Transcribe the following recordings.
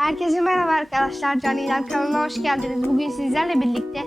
Herkese merhaba arkadaşlar. Can İlan kanalına hoş geldiniz. Bugün sizlerle birlikte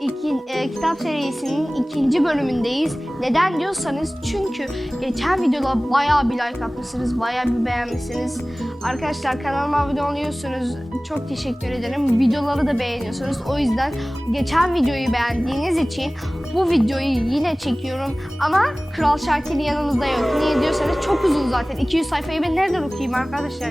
iki, e, kitap serisinin ikinci bölümündeyiz. Neden diyorsanız çünkü geçen videoda bayağı bir like atmışsınız, bayağı bir beğenmişsiniz. Arkadaşlar kanalıma abone oluyorsunuz. Çok teşekkür ederim. Videoları da beğeniyorsunuz. O yüzden geçen videoyu beğendiğiniz için bu videoyu yine çekiyorum. Ama Kral Şakir yanımızda yok. Niye diyorsanız çok uzun zaten. 200 sayfayı ben nereden okuyayım arkadaşlar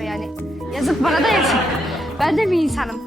yani. Yazık bana da yazık. Ben de bir insanım.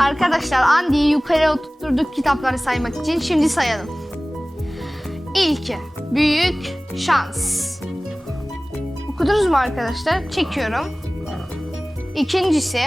Arkadaşlar Andy'yi yukarı oturtturduk kitapları saymak için. Şimdi sayalım. İlki büyük şans. Okudunuz mu arkadaşlar? Çekiyorum. İkincisi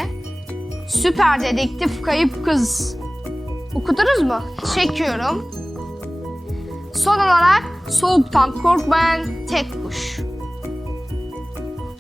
süper dedektif kayıp kız. Okudunuz mu? Çekiyorum. Son olarak soğuktan korkmayan tek kuş.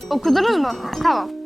Okudunuz mu? Tamam.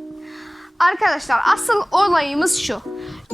Arkadaşlar asıl olayımız şu.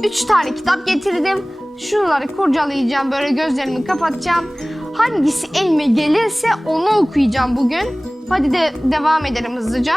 Üç tane kitap getirdim. Şunları kurcalayacağım. Böyle gözlerimi kapatacağım. Hangisi elime gelirse onu okuyacağım bugün. Hadi de devam edelim hızlıca.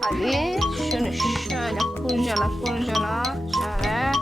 Hadi şunu şöyle kurcala kurcala. Şöyle.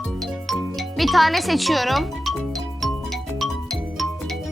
Bir tane seçiyorum.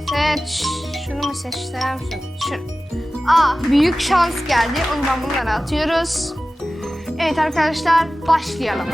Seç. Şunu mu? Şunu. Şunu. Aa büyük şans geldi. O zaman bunları atıyoruz. Evet arkadaşlar başlayalım.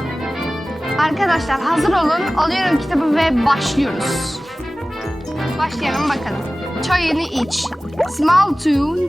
Arkadaşlar hazır olun. Alıyorum kitabı ve başlıyoruz. Başlayalım bakalım. Çayını iç. Small Town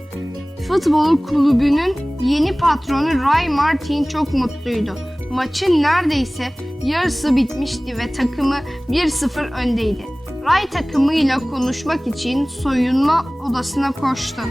futbol kulübünün yeni patronu Ray Martin çok mutluydu. Maçın neredeyse yarısı bitmişti ve takımı 1-0 öndeydi. Ray takımıyla konuşmak için soyunma odasına koştu.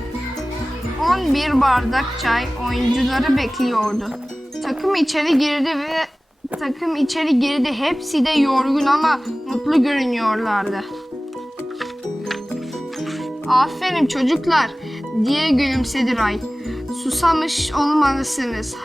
11 bardak çay oyuncuları bekliyordu. Takım içeri girdi ve takım içeri girdi. Hepsi de yorgun ama mutlu görünüyorlardı. Aferin çocuklar diye gülümsedi Ray. Susamış olmalısınız.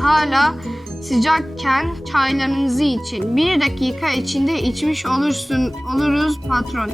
Hala, sıcakken çaylarınızı için. Bir dakika içinde içmiş olursun, oluruz patron.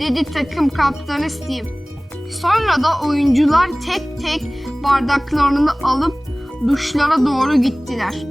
Dedi takım kaptanı Steve. Sonra da oyuncular tek tek bardaklarını alıp duşlara doğru gittiler.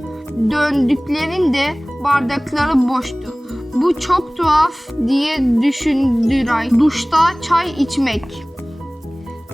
Döndüklerinde bardakları boştu. Bu çok tuhaf diye düşündü Ray. Duşta çay içmek.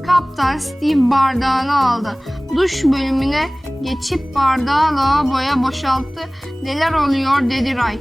Kaptan Steve bardağını aldı. Duş bölümüne geçip bardağı lavaboya boşalttı. Neler oluyor dedi Ray.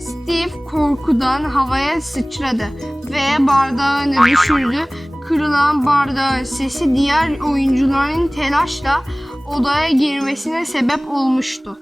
Steve korkudan havaya sıçradı ve bardağını düşürdü. Kırılan bardağın sesi diğer oyuncuların telaşla odaya girmesine sebep olmuştu.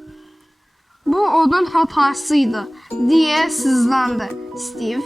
Bu onun hatasıydı diye sızlandı Steve.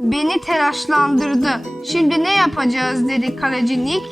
Beni telaşlandırdı. Şimdi ne yapacağız dedi kaleci Nick.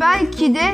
Belki de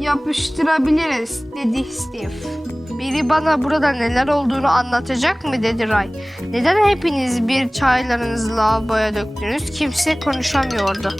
yapıştırabiliriz dedi Steve. Biri bana burada neler olduğunu anlatacak mı dedi Ray. Neden hepiniz bir çaylarınızı lavaboya döktünüz? Kimse konuşamıyordu.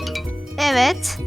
Evet,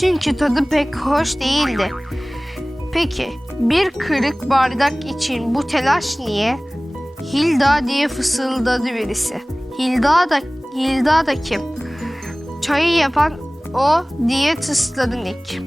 çünkü tadı pek hoş değildi. Peki, bir kırık bardak için bu telaş niye? Hilda diye fısıldadı birisi. Hilda da, Hilda da kim? Çayı yapan o diye tısladı Nick.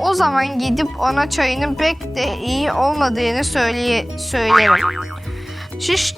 O zaman gidip ona çayının pek de iyi olmadığını söyleye, söylerim. Şiş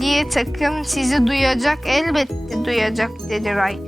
diye takım sizi duyacak elbette duyacak dedi Ray.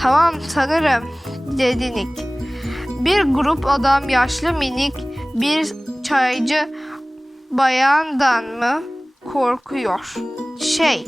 Tamam tanırım dedi Nick. Bir grup adam yaşlı minik bir çaycı bayandan mı korkuyor? Şey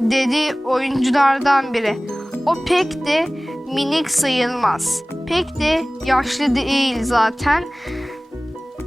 dedi oyunculardan biri. O pek de minik sayılmaz. Pek de yaşlı değil zaten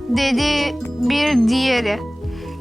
dedi bir diğeri.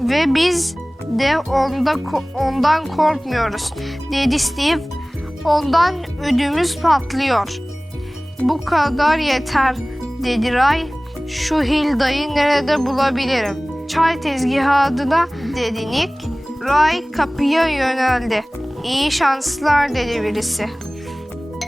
Ve biz de onda ondan korkmuyoruz dedi Steve. Ondan ödümüz patlıyor. Bu kadar yeter dedi Ray. Şu Hilda'yı nerede bulabilirim? Çay tezgahına dedi Nick. Ray kapıya yöneldi. İyi şanslar dedi birisi.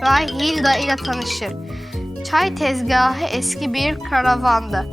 Ray Hilda ile tanışır. Çay tezgahı eski bir karavandı.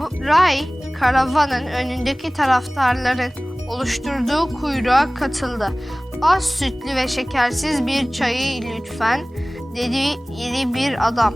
Bu Ray karavanın önündeki taraftarların oluşturduğu kuyruğa katıldı. Az sütlü ve şekersiz bir çayı lütfen dedi iri bir adam.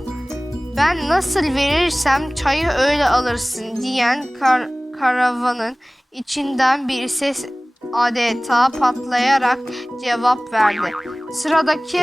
Ben nasıl verirsem çayı öyle alırsın diyen kar, karavanın içinden bir ses adeta patlayarak cevap verdi. Sıradaki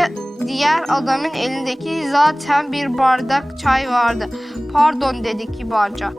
diğer adamın elindeki zaten bir bardak çay vardı. Pardon dedi kibarca.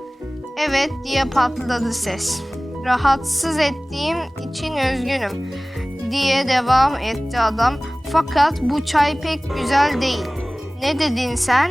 Evet diye patladı ses. Rahatsız ettiğim için üzgünüm diye devam etti adam. Fakat bu çay pek güzel değil. Ne dedin sen?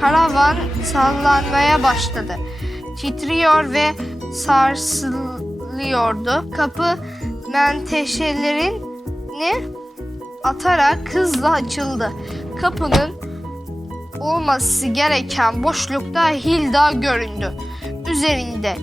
Karavan sallanmaya başladı. Titriyor ve sarsılıyordu. Kapı menteşelerini atarak hızla açıldı. Kapının olması gereken boşlukta Hilda göründü. Üzerinde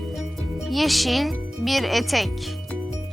yeşil bir etek,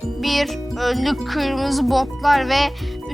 bir önlük kırmızı botlar ve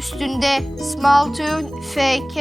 üstünde Smaltun FK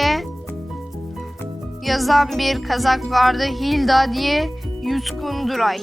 yazan bir kazak vardı. Hilda diye yutkunduray.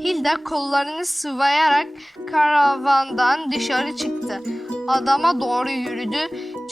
Hilda kollarını sıvayarak karavandan dışarı çıktı. Adama doğru yürüdü.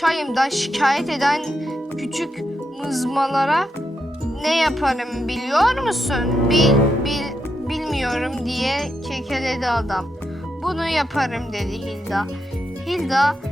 Çayımdan şikayet eden küçük mızmalara ne yaparım biliyor musun? Bil, bil, bilmiyorum diye kekeledi adam. Bunu yaparım dedi Hilda. Hilda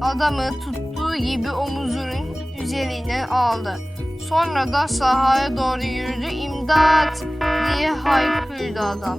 adamı tuttuğu gibi omuzunun üzerine aldı. Sonra da sahaya doğru yürüdü. İmdat diye haykırdı adam.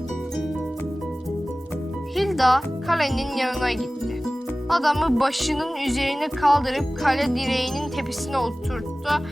Hilda kalenin yanına gitti. Adamı başının üzerine kaldırıp kale direğinin tepesine oturttu.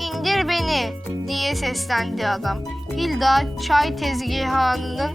İndir beni diye seslendi adam. Hilda çay tezgahının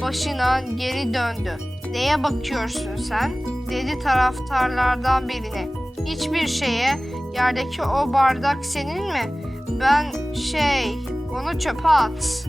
başına geri döndü. Neye bakıyorsun sen? Dedi taraftarlardan birine. Hiçbir şeye. Yerdeki o bardak senin mi? Ben şey, onu çöpe at.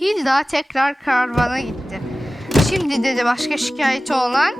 Hilda tekrar karavana gitti. Şimdi dedi başka şikayeti olan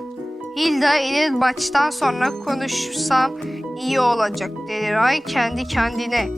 Hilda ile maçtan sonra konuşsam iyi olacak dedi Ray kendi kendine.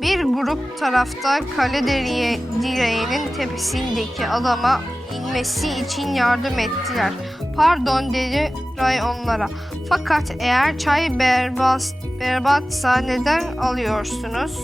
Bir grup tarafta kale direği- direğinin tepesindeki adama inmesi için yardım ettiler. Pardon dedi Ray onlara. Fakat eğer çay berbat, berbatsa neden alıyorsunuz?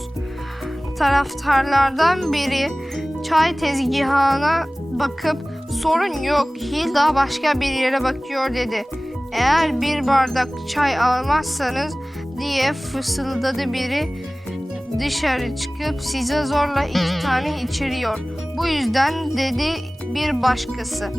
Taraftarlardan biri çay tezgahına bakıp sorun yok Hilda başka bir yere bakıyor dedi. Eğer bir bardak çay almazsanız diye fısıldadı biri dışarı çıkıp size zorla iki tane içiriyor. Bu yüzden dedi bir başkası.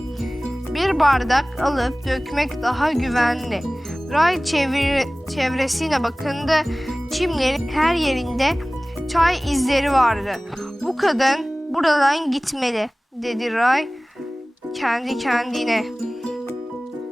Bir bardak alıp dökmek daha güvenli. Ray çevir, çevresine bakındı. Çimlerin her yerinde çay izleri vardı. Bu kadın buradan gitmeli dedi Ray kendi kendine.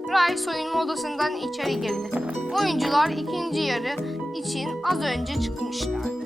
Ray soyunma odasından içeri girdi. Oyuncular ikinci yarı için az önce çıkmışlardı.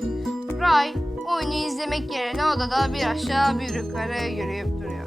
Ray oyunu izlemek yerine odada bir aşağı bir yukarı yürüyüp duruyor.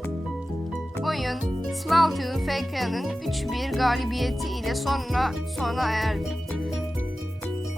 Oyun Smaltun FK'nın 3-1 galibiyeti ile sonra sona erdi.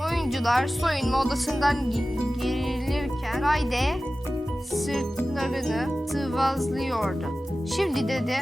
Oyuncular soyunma odasından gi- girilirken Ray de sırtlarını sıvazlıyordu. Şimdi dedi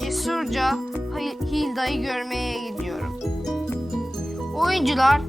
cesurca Hi- Hilda'yı görmeye gidiyorum. Oyuncular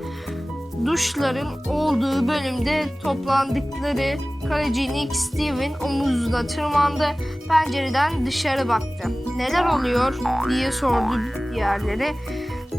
duşların olduğu bölümde toplandıkları kaleci Nick Steven omuzuna tırmandı. Pencereden dışarı baktı. Neler oluyor diye sordu diğerleri.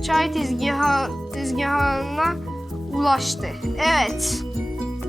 Çay tezgahı, tezgahına ulaştı. Evet.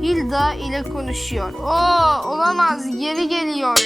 Hilda ile konuşuyor. Oo olamaz geri geliyor.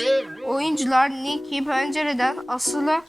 Oyuncular Nick'i pencereden asılı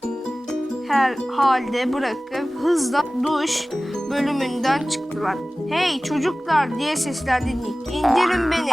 her halde bırakıp hızla duş bölümünden çıktılar. Hey çocuklar diye seslendi Nick. İndirin beni.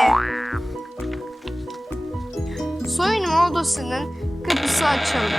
Soyunma odasının kapısı açıldı.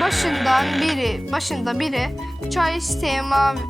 Başından biri, başında biri çay semaveriyle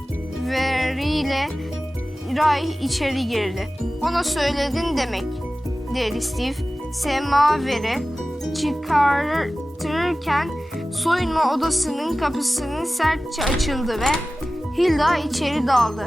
Ray içeri girdi. Ona söyledin demek dedi Steve. Semaveri çıkartırken soyunma odasının kapısının sertçe açıldı ve Hilda içeri daldı.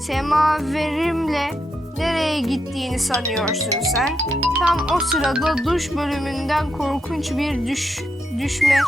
Semaverimle nereye gittiğini sanıyorsun sen? Tam o sırada duş bölümünden korkunç bir düş, düşme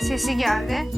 sesi geldi.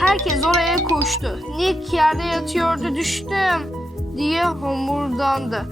Herkes oraya koştu. Nick yerde yatıyordu düştüm diye homurdandı.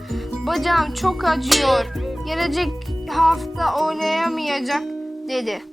Bacağım çok acıyor Gelecek hafta oynayamayacak dedi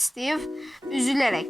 Steve üzülerek.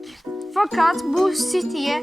Fakat bu City'ye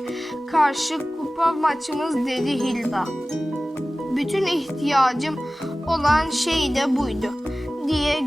karşı kupa maçımız dedi Hilda. Bütün ihtiyacım olan şey de buydu diye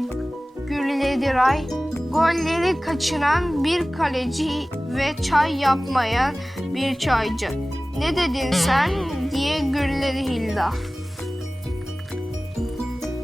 gürledi Ray. Golleri kaçıran bir kaleci ve çay yapmayan bir çaycı. Ne dedin sen diye gürledi Hilda.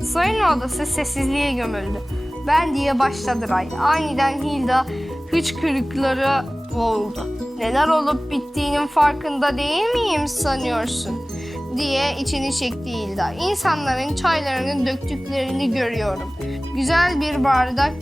Sayın odası sessizliğe gömüldü. Ben diye başladı Ray. Aniden Hilda hıçkırıkları oldu. Neler olup bittiğinin farkında değil miyim sanıyorsun? diye içini çekti Hilda. İnsanların çaylarını döktüklerini görüyorum. Güzel bir bardak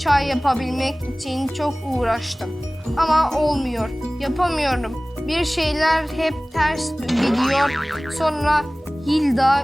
çay yapabilmek için çok uğraştım. Ama olmuyor. Yapamıyorum. Bir şeyler hep ters gidiyor. Sonra Hilda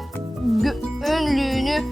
önlüğünü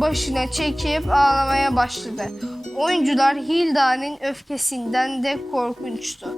başına çekip ağlamaya başladı. Oyuncular Hilda'nın öfkesinden de korkunçtu.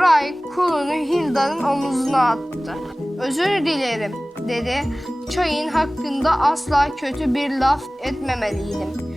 Ray kolunu Hilda'nın omuzuna attı. Özür dilerim dedi. Çayın hakkında asla kötü bir laf etmemeliydim.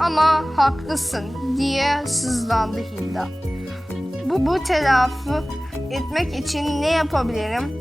Ama haklısın diye sızlandı Hilda. Bu, bu telafi etmek için ne yapabilirim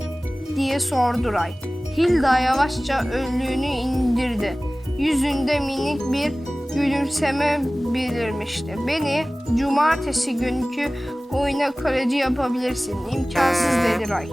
diye sordu Ray. Hilda yavaşça önlüğünü indirdi. Yüzünde minik bir gülümseme belirmişti. Beni cumartesi günkü oyuna kaleci yapabilirsin. İmkansız dedi Ray.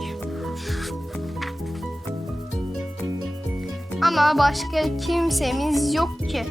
Ama başka kimsemiz yok ki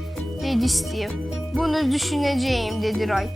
dedi Steve. Bunu düşüneceğim dedi Ray.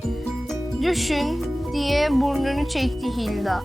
Düşün diye burnunu çekti Hilda.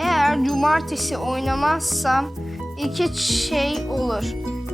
Eğer cumartesi oynamazsam iki şey olur.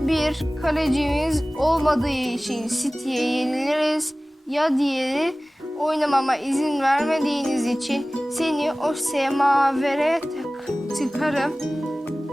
Bir, kalecimiz olmadığı için City'ye yeniliriz. Ya diğeri, oynamama izin vermediğiniz için seni o semavere tık- tıkarım.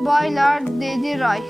Baylar dedi Ray.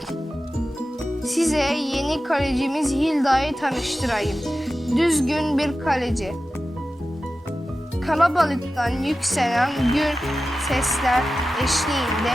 Size yeni kalecimiz Hilda'yı tanıştırayım. Düzgün bir kaleci. Kalabalıktan yükselen gür sesler eşliğinde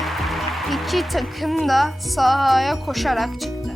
iki takım da sahaya koşarak çıktı.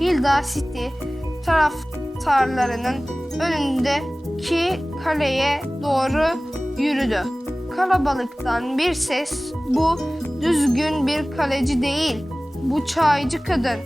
Hilda City taraftarlarının önündeki kaleye doğru yürüdü. Kalabalıktan bir ses bu düzgün bir kaleci değil. Bu çaycı kadın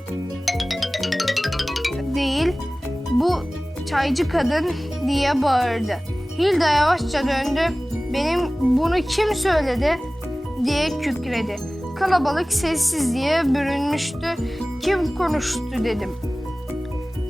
değil. Bu çaycı kadın diye bağırdı. Hilda yavaşça döndü. Benim bunu kim söyledi diye kükredi. Kalabalık sessizliğe bürünmüştü. Kim konuştu dedim.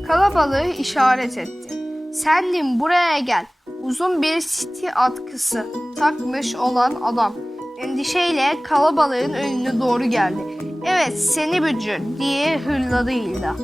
Kalabalığı işaret etti. Sendim buraya gel. Uzun bir siti atkısı takmış olan adam. Endişeyle kalabalığın önüne doğru geldi. Evet seni bücür diye hırladı Hilda.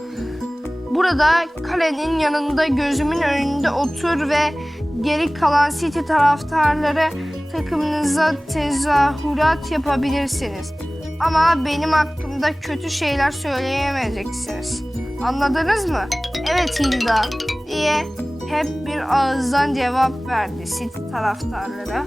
Burada kalenin yanında gözümün önünde otur ve geri kalan City taraftarları takımınıza tezahürat yapabilirsiniz. Ama benim hakkımda kötü şeyler söyleyemeyeceksiniz. Anladınız mı? Evet Hilda diye hep bir ağızdan cevap verdi City taraftarları.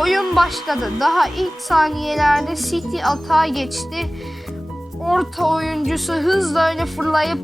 Oyun başladı. Daha ilk saniyelerde City atağa geçti. Orta oyuncusu hızla öne fırlayıp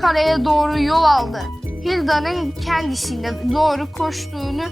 kaleye doğru yol aldı. Hilda'nın kendisine doğru koştuğunu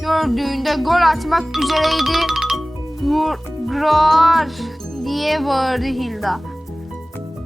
gördüğünde gol atmak üzereydi. Grar diye bağırdı Hilda.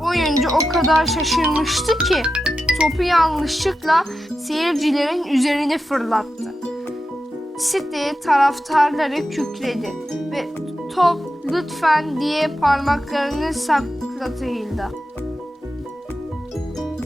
Oyuncu o kadar şaşırmıştı ki topu yanlışlıkla seyircilerin üzerine fırlattı. City taraftarları kükredi ve top lütfen diye parmaklarını sakladı Hilda.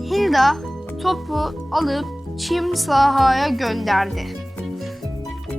Hilda topu alıp çim sahaya gönderdi.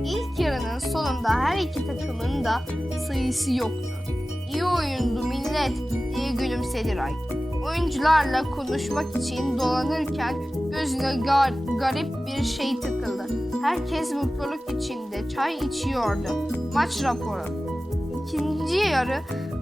İlk yarının sonunda her iki takımın da sayısı yoktu. İyi oyundu millet diye gülümsedi Ray. Oyuncularla konuşmak için dolanırken gözüne gar- garip bir şey takıldı. Herkes mutluluk içinde çay içiyordu. Maç raporu. İkinci yarı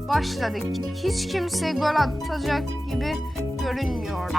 başladı. Hiç kimse gol atacak gibi görünmüyordu.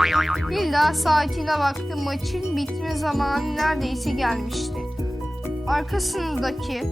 Hilda saatine baktı. Maçın bitme zamanı neredeyse gelmişti. Arkasındaki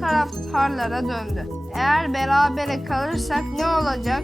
taraftarlara döndü. Eğer berabere kalırsak ne olacak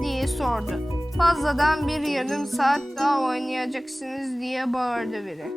diye sordu. Fazladan bir yarım saat daha oynayacaksınız diye bağırdı biri.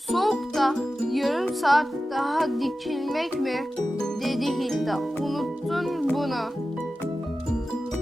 Soğukta yarım saat daha dikilmek mi? dedi Hilda. Unuttun bunu.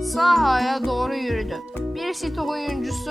Sahaya doğru yürüdü. Bir site oyuncusu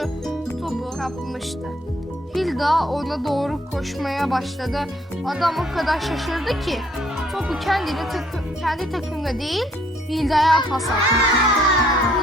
topu kapmıştı. Hilda ona doğru koşmaya başladı. Adam o kadar şaşırdı ki topu kendine takı- kendi takımına değil Hilda'ya pas attı.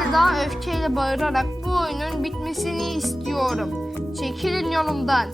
Hilda öfkeyle bağırarak bu oyunun bitmesini istiyorum. Çekilin yolumdan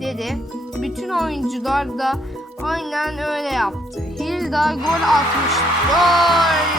dedi. Bütün oyuncular da aynen öyle yaptı. Hilda gol atmış. Gol!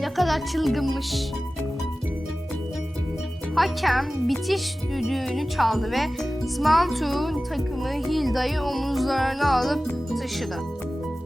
Ne kadar çılgınmış. Hakem bitiş düdüğünü çaldı ve Smaltu'nun takımı Hilda'yı omuzlarına alıp taşıdı.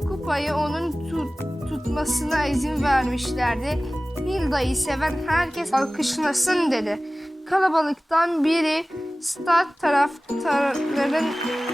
Kupayı onun tut- tutmasına izin vermişlerdi. Hilda'yı seven herkes alkışlasın dedi. Kalabalıktan biri stat taraftarların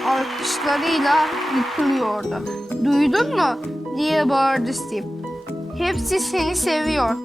alkışlarıyla yıkılıyordu. Duydun mu? diye bağırdı Steve. Hepsi seni seviyor.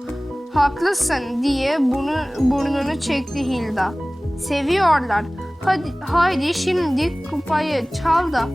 Haklısın diye bunu burnunu çekti Hilda. Seviyorlar. Hadi, haydi şimdi kupayı çal da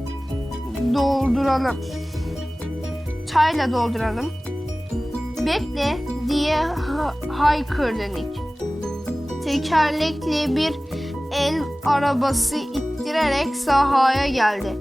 dolduralım. Çayla dolduralım. Bekle diye ha- haykırdı Nick. Tekerlekli bir el arabası ittirerek sahaya geldi.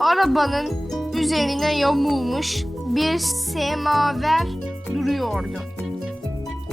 Arabanın üzerine yamulmuş bir semaver duruyordu.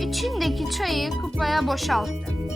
İçindeki çayı kupaya boşalttı.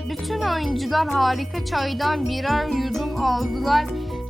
Bütün oyuncular harika çaydan birer yudum aldılar.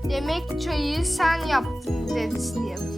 Demek çayı sen yaptın dedi Steve.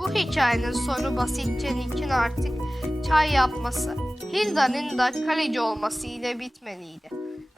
Bu hikayenin sonu basitçe Nick'in artık çay yapması, Hilda'nın da kaleci olması ile bitmeliydi.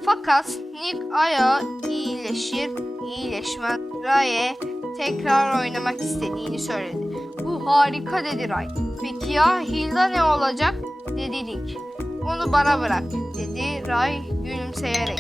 Fakat Nick ayağı iyileşir, iyileşmez. Ray'e tekrar oynamak istediğini söyledi. Bu harika dedi Ray. Peki ya Hilda ne olacak? dedi Nick. Onu bana bırak dedi Ray gülümseyerek.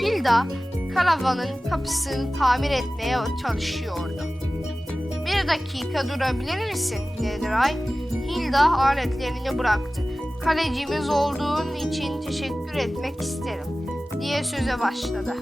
Hilda karavanın kapısını tamir etmeye çalışıyordu. Bir dakika durabilir misin? dedi Ray. Hilda aletlerini bıraktı. Kalecimiz olduğun için teşekkür etmek isterim diye söze başladı.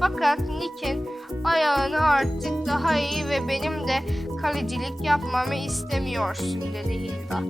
Fakat Nick'in ayağını artık daha iyi ve benim de kalecilik yapmamı istemiyorsun dedi Hilda.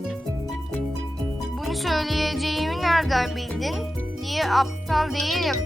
Bunu söyleyeceğimi nereden bildin? diye aptal değilim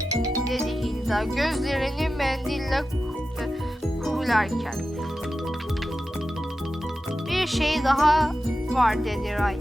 dedi Hilda gözlerini mendille ku- kurularken. Bir şey daha var dedi Ray.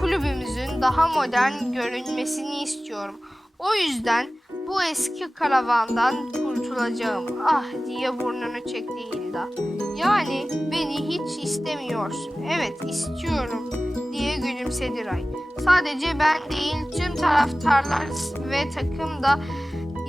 Kulübümüzün daha modern görünmesini istiyorum. O yüzden bu eski karavandan kurtulacağım. Ah diye burnunu çekti Hilda. Yani beni hiç istemiyorsun. Evet istiyorum diye gülümsedi Ray. Sadece ben değil tüm taraftarlar ve takım da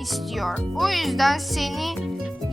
istiyor. O yüzden seni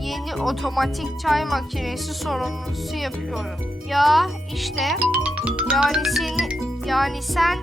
yeni otomatik çay makinesi sorumlusu yapıyorum. Ya işte yani seni yani sen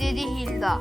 dedi Hilda.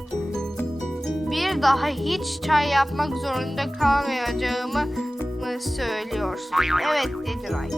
Bir daha hiç çay yapmak zorunda kalmayacağımı mı söylüyorsun? Evet dedi Ray.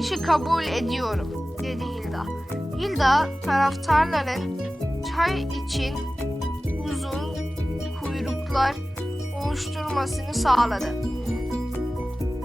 İşi kabul ediyorum dedi Hilda. Hilda taraftarların çay için uzun kuyruklar oluşturmasını sağladı.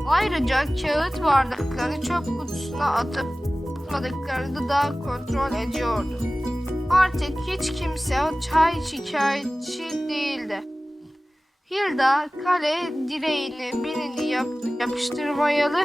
Ayrıca kağıt bardakları çöp kutusuna atıp atmadıklarını da kontrol ediyordu. Artık hiç kimse çay şikayetçi değildi. Hilda kale direğine birini yap, yapıştırmayalı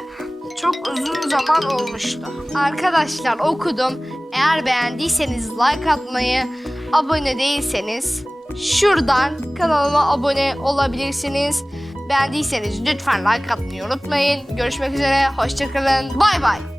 çok uzun zaman olmuştu. Arkadaşlar okudum. Eğer beğendiyseniz like atmayı, abone değilseniz şuradan kanalıma abone olabilirsiniz. Beğendiyseniz lütfen like atmayı unutmayın. Görüşmek üzere. Hoşçakalın. Bay bay.